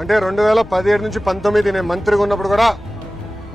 అంటే రెండు వేల పదిహేడు నుంచి పంతొమ్మిది నేను మంత్రిగా ఉన్నప్పుడు కూడా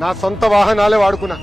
నా సొంత వాహనాలే వాడుకున్నా.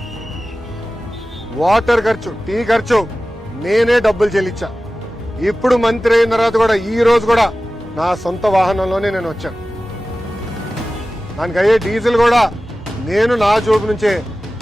వాటర్ ఖర్చు టీ ఖర్చు నేనే డబ్బులు చెల్లించా. ఇప్పుడు మంత్రి అయిన తర్వాత కూడా ఈ రోజు కూడా నా సొంత వాహనంలోనే నేను వచ్చాను దానికి అయ్యే డీజిల్ కూడా నేను నా జోబు నుంచే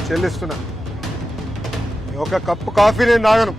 చెల్లిస్తున్నా. ఒక కప్పు కాఫీ నేను తాగను.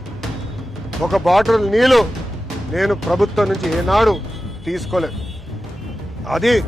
ఒక బాటిల్ నీళ్ళు నేను ప్రభుత్వం నుంచి ఏనాడు తీసుకోలేదు. అది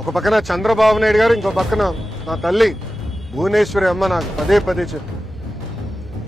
ఒక పక్కన చంద్రబాబు నాయుడు గారు ఇంకో పక్కన నా తల్లి భువనేశ్వరి అమ్మ నాకు పదే పదే చెప్పి.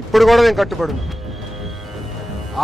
ఇప్పుడు కూడా నేను కట్టుబడి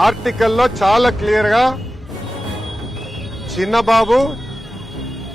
ఆర్టికల్లో చాలా క్లియర్గా చిన్నబాబు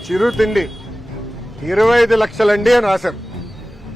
చిరు తిండి ఇరవై ఐదు లక్షలండి అని రాశారు.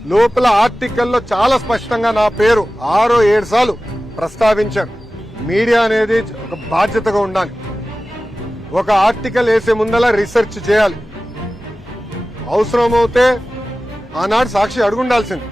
లోపల ఆర్టికల్లో చాలా స్పష్టంగా నా పేరు ఆరో ఏడు సార్లు ప్రస్తావించారు. మీడియా అనేది ఒక బాధ్యతగా ఉండాలి. ఒక ఆర్టికల్ వేసే ముందల రీసెర్చ్ చేయాలి. అవసరమవుతే ఆనాడు సాక్షి అడుగుండాల్సింది.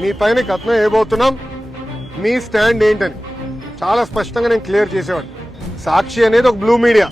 మీ పైన కథనం వేయబోతున్నాం. మీ స్టాండ్ ఏంటని. చాలా స్పష్టంగా నేను క్లియర్ చేసేవాడు సాక్షి అనేది ఒక బ్లూ మీడియా.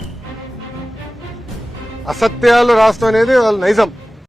అసత్యాలు రాష్ట్రం అనేది వాళ్ళ నైజం.